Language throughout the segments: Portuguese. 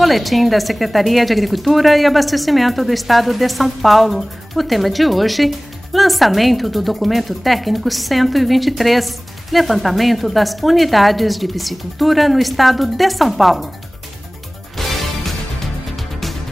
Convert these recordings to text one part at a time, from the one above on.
Boletim da Secretaria de Agricultura e Abastecimento do Estado de São Paulo. O tema de hoje: lançamento do documento técnico 123, levantamento das unidades de piscicultura no Estado de São Paulo.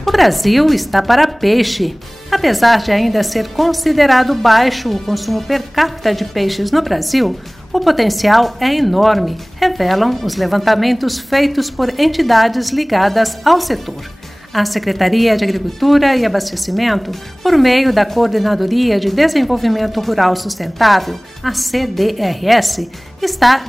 O Brasil está para peixe. Apesar de ainda ser considerado baixo o consumo per capita de peixes no Brasil, o potencial é enorme, revelam os levantamentos feitos por entidades ligadas ao setor. A Secretaria de Agricultura e Abastecimento, por meio da Coordenadoria de Desenvolvimento Rural Sustentável, a CDRS, está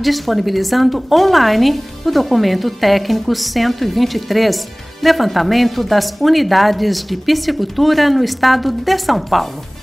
disponibilizando online o documento técnico 123, Levantamento das Unidades de Piscicultura no Estado de São Paulo.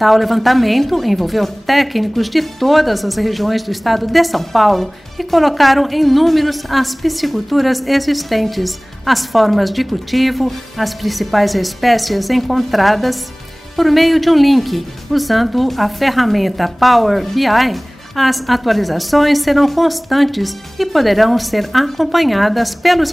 Tal levantamento envolveu técnicos de todas as regiões do estado de São Paulo que colocaram em números as pisciculturas existentes, as formas de cultivo, as principais espécies encontradas. Por meio de um link, usando a ferramenta Power BI, as atualizações serão constantes e poderão ser acompanhadas pelos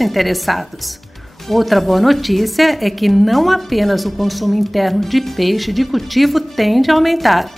interessados. Outra boa notícia é que não apenas o consumo interno de peixe de cultivo tende a aumentar.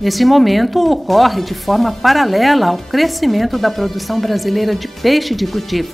Nesse momento, ocorre de forma paralela ao crescimento da produção brasileira de peixe de cultivo.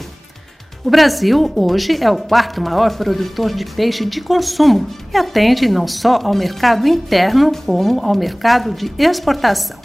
O Brasil, hoje, é o quarto maior produtor de peixe de consumo e atende não só ao mercado interno, como ao mercado de exportação.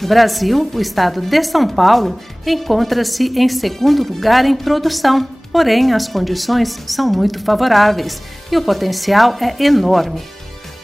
No Brasil, o estado de São Paulo encontra-se em segundo lugar em produção, porém as condições são muito favoráveis e o potencial é enorme.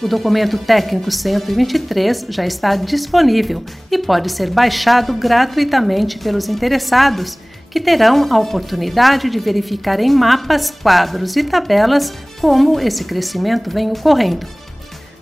O documento técnico 123 já está disponível e pode ser baixado gratuitamente pelos interessados, que terão a oportunidade de verificar em mapas, quadros e tabelas como esse crescimento vem ocorrendo.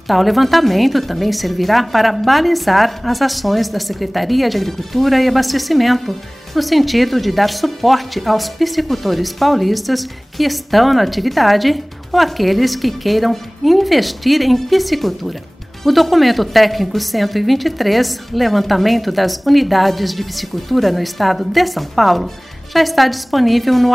Tal levantamento também servirá para balizar as ações da Secretaria de Agricultura e Abastecimento no sentido de dar suporte aos piscicultores paulistas que estão na atividade ou aqueles que queiram investir em piscicultura. O documento técnico 123, Levantamento das Unidades de Piscicultura no Estado de São Paulo, já está disponível no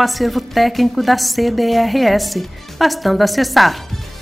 acervo técnico da CDRS, bastando acessar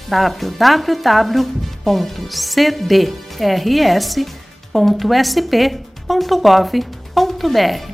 www.cdrs.sp.gov.br.